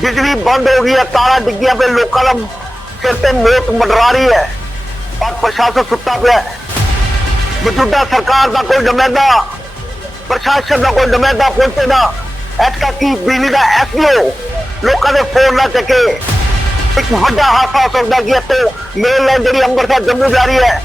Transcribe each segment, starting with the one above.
ਬਿਜਲੀ ਬੰਦ ਹੋ ਗਈ ਹੈ, ਤਾਰਾਂ ਡਿੱਗੀਆਂ ਪਏ ਲੋਕਾਂ ਦਾ ਸਿਰ ਤੇ ਮੌਤ ਮੰਡਰਾ ਰਹੀ ਹੈ। ਔਰ ਪ੍ਰਸ਼ਾਸਨ ਸੁੱਤਾ ਪਿਆ ਮੌਜੂਦਾ ਸਰਕਾਰ ਦਾ ਕੋਈ ਨੁਮਾਇੰਦਾ, ਪ੍ਰਸ਼ਾਸਨ ਦਾ ਕੋਈ ਨੁਮਾਇੰਦਾ ਪਹੁੰਚੇ ਨਾ। ਐਤਕਾ ਕੀ ਬਿਜਲੀ ਦਾ ਐਸਡੀਓ ਲੋਕਾਂ ਦੇ ਫੋਨ ਨਾ ਚੱਕੇ। ਇੱਕ ਵੱਡਾ ਹਾਦਸਾ ਹੋ ਸਕਦਾ ਕਿ ਇੱਥੇ ਮੇਨ ਲਾਈਨ ਜਿਹੜੀ ਅੰਮ੍ਰਿਤਸਰ ਜੰਮੂ ਜਾ ਰਹੀ ਹੈ,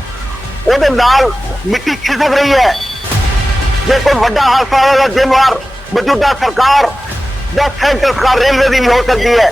ਉਹਦੇ ਨਾਲ ਮਿੱਟੀ ਖਿਸਕ ਰਹੀ ਹੈ। ਜੇ ਕੋਈ ਵੱਡਾ ਹਾਦਸਾ ਹੋਵੇਗਾ ਜ਼ਿੰਮੇਵਾਰ ਮੌਜੂਦਾ ਸਰਕਾਰ ਜਾਂ ਸੈਂਟਰ ਸਰਕਾਰ ਰੇਲਵੇ ਦੀ ਵੀ ਹੋ ਸਕਦੀ ਹੈ।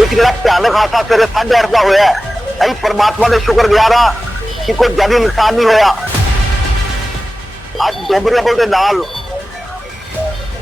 ਇੱਕ ਜਿਹੜਾ ਭਿਆਨਕ ਹਾਦਸਾ ਸਵੇਰੇ 8:30 ਦਾ ਹੋਇਆ ਅਸੀਂ ਪਰਮਾਤਮਾ ਦੇ ਸ਼ੁਕਰਗੁਜ਼ਾਰ ਹਾਂ ਕਿ ਕੋਈ ਜਾਨੀ ਨੁਕਸਾਨ ਨਹੀਂ ਹੋਇਆ। ਅੱਜ ਡੋਬਰੀਆ ਦੇ ਨਾਲ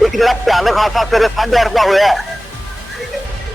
ਇੱਕ ਜਿਹੜਾ ਭਿਆਨਕ ਹਾਦਸਾ ਸਵੇਰੇ 8:30 ਦਾ ਹੋਇਆ ਹੈ।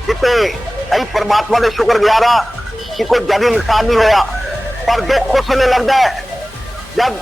ਅਸੀਂ ਪਰਮਾਤਮਾ ਦੇ ਸ਼ੁਕਰਗੁਜ਼ਾਰ ਹਾਂ ਕਿ ਕੋਈ ਜਾਨੀ ਨੁਕਸਾਨ ਨਹੀਂ ਹੋਇਆ। ਪਰ ਦੁੱਖ ਉਸ ਵੇਲੇ ਲੱਗਦਾ ਹੈ ਜਦ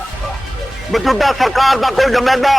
ਮੌਜੂਦਾ ਸਰਕਾਰ ਦਾ ਕੋਈ ਨੁਮਾਇੰਦਾ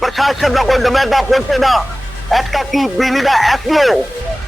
ਪ੍ਰਸ਼ਾਸਨ ਦਾ ਕੋਈ ਨੁਮਾਇੰਦਾ ਪਹੁੰਚੇ ਨਾ ਐਤਕਾ ਕੀ ਬਿਜਲੀ ਦਾ ਐਸਡੀਓ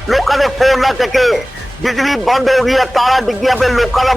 ਲੋਕਾਂ ਦੇ ਫੋਨ ਨਾ ਚੱਕੇ। ਬਿਜਲੀ ਬੰਦ ਹੋ ਗਈ ਹੈ, ਤਾਰਾਂ ਡਿੱਗੀਆਂ ਪਏ ਲੋਕਾਂ ਦਾ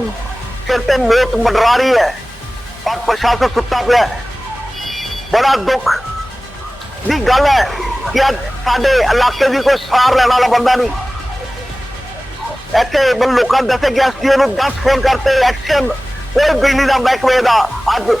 ਸਿਰ ਤੇ ਮੌਤ ਮੰਡਰਾ ਰਹੀ ਹੈ। ਪਰ ਪ੍ਰਸ਼ਾਸਨ ਸੁੱਤਾ ਪਿਆ ਹੈ। ਬੜਾ ਦੁੱਖ ਦੀ ਗੱਲ ਹੈ ਕਿ ਅੱਜ ਸਾਡੇ ਇਲਾਕੇ ਦੀ ਕੋਈ ਸਾਰ ਲੈਣ ਵਾਲਾ ਬੰਦਾ ਨਹੀਂ। ਇੱਥੇ ਮਨ ਲੋਕਾਂ ਨੂੰ ਦੱਸਿਆ ਗਿਆ ਸੀ ਉਹਨੂੰ 10 ਫੋਨ ਕਰਤੇ, ਐਕਸ਼ਨ, ਕੋਈ ਬਿਜਲੀ ਦਾ ਮਹਿਕਮੇ ਦਾ। ਅੱਜ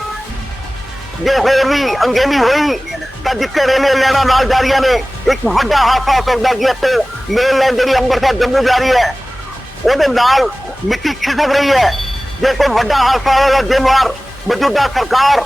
ਜੇ ਹੋਰ ਵੀ ਅੰਗੇਲੀ ਹੋਈ ਤਾਂ ਜਿੱਥੇ ਰੇਲਵੇ ਲੈਣਾ ਨਾਲ ਜਾ ਰਹੀਆਂ ਨੇ, ਇੱਕ ਵੱਡਾ ਹਾਦਸਾ ਹੋ ਸਕਦਾ ਕਿ ਇੱਥੇ ਮੇਨ ਲਾਈਨ ਜਿਹੜੀ ਅੰਮ੍ਰਿਤਸਰ ਜੰਮੂ ਜਾ ਰਹੀ ਹੈ, ਉਹਦੇ ਨਾਲ ਮਿੱਟੀ ਖਿਸਕ ਰਹੀ ਹੈ। ਜੇ ਕੋਈ ਵੱਡਾ ਹਾਦਸਾ ਹੋਵੇਗਾ ਜ਼ਿੰਮੇਵਾਰ ਮੌਜੂਦਾ ਸਰਕਾਰ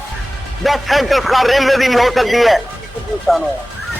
ਜਾਂ ਸੈਂਟਰ ਸਰਕਾਰ ਰੇਲਵੇ ਦੀ ਵੀ ਹੋ ਸਕਦੀ ਹੈ।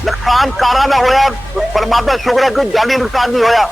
ਨੁਕਸਾਨ ਕਾਰਾਂ ਦਾ ਹੋਇਆ, ਪਰਮਾਤਮਾ ਸ਼ੁਕਰ ਹੈ ਕੋਈ ਜਾਨੀ ਨੁਕਸਾਨ ਨਹੀਂ ਹੋਇਆ।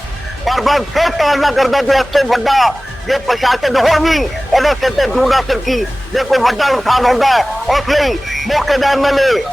ਪਰ ਬਸ ਫਿਰ ਤਾੜਨਾ ਕਰਦਾ ਜੇ ਇਸ ਤੋਂ ਵੱਡਾ ਜੇ ਪ੍ਰਸ਼ਾਸਨ ਹੋਰ ਵੀ ਇਹਦੇ ਸਿਰ ਤੇ ਜੂੜਾ ਸਰਕੀ ਜੇ ਕੋਈ ਵੱਡਾ ਨੁਕਸਾਨ ਹੁੰਦਾ ਹੈ, ਉਸ ਲਈ ਮੌਕੇ ਦਾ ਐਮਐਲਏ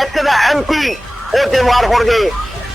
ਇੱਥੇ ਦਾ ਐਮਪੀ ਉਹ ਜ਼ਿੰਮੇਵਾਰ ਹੋਣਗੇ।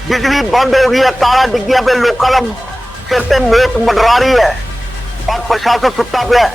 ਬਿਜਲੀ ਬੰਦ ਹੋ ਗਈ ਹੈ, ਤਾਰਾਂ ਡਿੱਗੀਆਂ ਪਏ ਲੋਕਾਂ ਦਾ ਸਿਰ ਤੇ ਮੌਤ ਮੰਡਰਾ ਰਹੀ ਹੈ। ਪਰ ਪ੍ਰਸ਼ਾਸਨ ਸੁੱਤਾ ਪਿਆ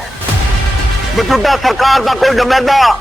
ਮੌਜੂਦਾ ਸਰਕਾਰ ਦਾ ਕੋਈ ਨੁਮਾਇੰਦਾ,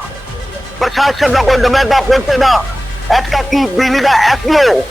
ਪ੍ਰਸ਼ਾਸਨ ਦਾ ਕੋਈ ਨੁਮਾਇੰਦਾ ਪਹੁੰਚੇ ਨਾ। ਐਤਕਾ ਕੀ ਬਿਜਲੀ ਦਾ ਐਸਡੀਓ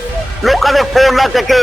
ਲੋਕਾਂ ਦੇ ਫੋਨ ਨਾ ਚੱਕੇ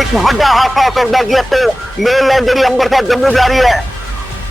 ਇੱਕ ਵੱਡਾ ਹਾਦਸਾ ਹੋ ਸਕਦਾ ਕਿ ਇੱਥੇ ਮੇਨ ਲਾਈਨ ਜਿਹੜੀ ਅੰਮ੍ਰਿਤਸਰ ਜੰਮੂ ਜਾ ਰਹੀ ਹੈ,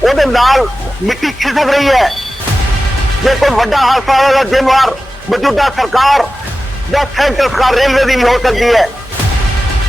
ਉਹਦੇ ਨਾਲ ਮਿੱਟੀ ਖਿਸਕ ਰਹੀ ਹੈ। ਜੇ ਕੋਈ ਵੱਡਾ ਹਾਦਸਾ ਹੋਵੇਗਾ ਜ਼ਿੰਮੇਵਾਰ ਮੌਜੂਦਾ ਸਰਕਾਰ ਜਾਂ ਸੈਂਟਰ ਸਰਕਾਰ ਰੇਲਵੇ ਦੀ ਵੀ ਹੋ ਸਕਦੀ ਹੈ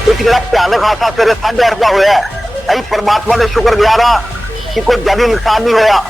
ਇੱਕ ਜਿਹੜਾ ਭਿਆਨਕ ਹਾਦਸਾ ਸਵੇਰੇ 8:30 ਦਾ ਹੋਇਆ ਹੈ। ਅਸੀਂ ਪਰਮਾਤਮਾ ਦੇ ਸ਼ੁਕਰਗੁਜ਼ਾਰ ਹਾਂ ਕਿ ਕੋਈ ਜਾਨੀ ਨੁਕਸਾਨ ਨਹੀਂ ਹੋਇਆ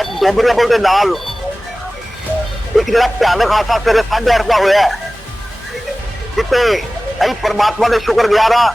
ਅੱਜ ਡੋਬਰੀਆ ਦੇ ਨਾਲ ਇੱਕ ਜਿਹੜਾ ਭਿਆਨਕ ਹਾਦਸਾ ਸਵੇਰੇ 8:30 ਦਾ ਹੋਇਆ ਹੈ। ਜਿੱਥੇ ਅਸੀਂ ਪਰਮਾਤਮਾ ਦੇ ਸ਼ੁਕਰਗੁਜ਼ਾਰ ਹਾਂ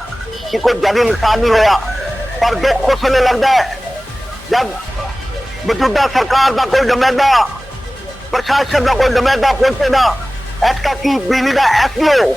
ਕਿ ਕੋਈ ਜਾਨੀ ਨੁਕਸਾਨ ਨਹੀਂ ਹੋਇਆ ਪਰ ਦੁੱਖ ਉਸ ਵੇਲੇ ਲੱਗਦਾ ਹੈ ਜਦ ਮੌਜੂਦਾ ਸਰਕਾਰ ਦਾ ਕੋਈ ਨੁਮਾਇੰਦਾ ਪ੍ਰਸ਼ਾਸਨ ਦਾ ਕੋਈ ਨੁਮਾਇੰਦਾ ਪਹੁੰਚੇ ਨਾ ਐਤਕਾ ਕੀ ਬਿਜਲੀ ਦਾ ਐਸਡੀਓ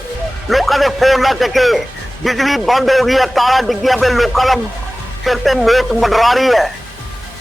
ਲੋਕਾਂ ਦੇ ਫੋਨ ਨਾ ਚੱਕੇ। ਬਿਜਲੀ ਬੰਦ ਹੋ ਗਈ ਹੈ, ਤਾਰਾਂ ਡਿੱਗੀਆਂ ਪਏ ਲੋਕਾਂ ਦਾ ਸਿਰ ਤੇ ਮੌਤ ਮੰਡਰਾ ਰਹੀ ਹੈ।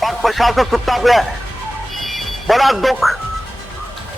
ਪਰ ਪ੍ਰਸ਼ਾਸਨ ਸੁੱਤਾ ਪਿਆ ਹੈ। ਬੜਾ ਦੁੱਖ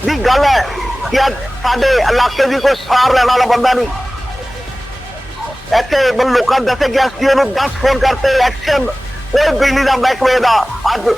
ਦੀ ਗੱਲ ਹੈ ਕਿ ਅੱਜ ਸਾਡੇ ਇਲਾਕੇ ਦੀ ਕੋਈ ਸਾਰ ਲੈਣ ਵਾਲਾ ਬੰਦਾ ਨਹੀਂ। ਇੱਥੇ ਮਨ ਲੋਕਾਂ ਨੂੰ ਦੱਸਿਆ ਗਿਆ ਸੀ ਉਹਨੂੰ 10 ਫੋਨ ਕਰਤੇ, ਐਕਸ਼ਨ, ਕੋਈ ਬਿਜਲੀ ਦਾ ਮਹਿਕਮੇ ਦਾ। ਅੱਜ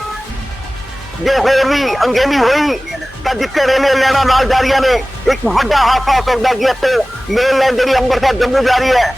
ਜੇ ਹੋਰ ਵੀ ਅੰਗੇਲੀ ਹੋਈ ਤਾਂ ਜਿੱਥੇ ਰੇਲਵੇ ਲੈਣਾ ਨਾਲ ਜਾ ਰਹੀਆਂ ਨੇ, ਇੱਕ ਵੱਡਾ ਹਾਦਸਾ ਹੋ ਸਕਦਾ ਕਿ ਇੱਥੇ ਮੇਨ ਲਾਈਨ ਜਿਹੜੀ ਅੰਮ੍ਰਿਤਸਰ ਜੰਮੂ ਜਾ ਰਹੀ ਹੈ,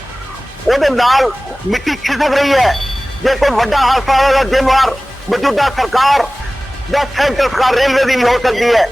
ਉਹਦੇ ਨਾਲ ਮਿੱਟੀ ਖਿਸਕ ਰਹੀ ਹੈ। ਜੇ ਕੋਈ ਵੱਡਾ ਹਾਦਸਾ ਹੋਵੇਗਾ ਜ਼ਿੰਮੇਵਾਰ ਮੌਜੂਦਾ ਸਰਕਾਰ ਜਾਂ ਸੈਂਟਰ ਸਰਕਾਰ ਰੇਲਵੇ ਦੀ ਹੋ ਸਕਦੀ ਹੈ।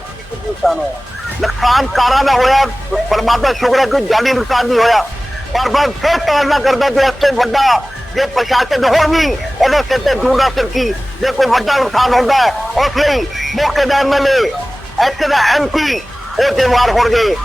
ਨੁਕਸਾਨ ਕਾਰਾਂ ਦਾ ਹੋਇਆ, ਪਰਮਾਤਮਾ ਸ਼ੁਕਰ ਹੈ ਕੋਈ ਜਾਨੀ ਨੁਕਸਾਨ ਨਹੀਂ ਹੋਇਆ। ਪਰ ਬਸ ਫਿਰ ਤਾੜਨਾ ਕਰਦਾ ਜੇ ਇਸ ਤੋਂ ਵੱਡਾ ਜੇ ਪ੍ਰਸ਼ਾਸਨ ਹੋਰ ਵੀ ਇਹਦੇ ਸਿਰ ਤੇ ਜੂੜਾ ਸਰਕੀ ਜੇ ਕੋਈ ਵੱਡਾ ਨੁਕਸਾਨ ਹੁੰਦਾ ਹੈ, ਉਸ ਲਈ ਮੌਕੇ ਦਾ ਐਮਐਲਏ ਇੱਥੇ ਦਾ ਐਮਪੀ ਉਹ ਜ਼ਿੰਮੇਵਾਰ ਹੋਣਗੇ।